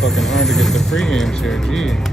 fucking hard to get the free games here, gee.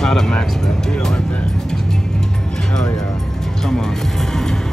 Not a max back. You know like that. Hell yeah. Come on.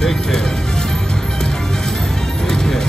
Big head. Big head.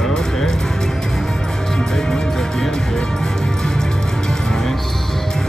Okay. Some big ones at the end here. Nice.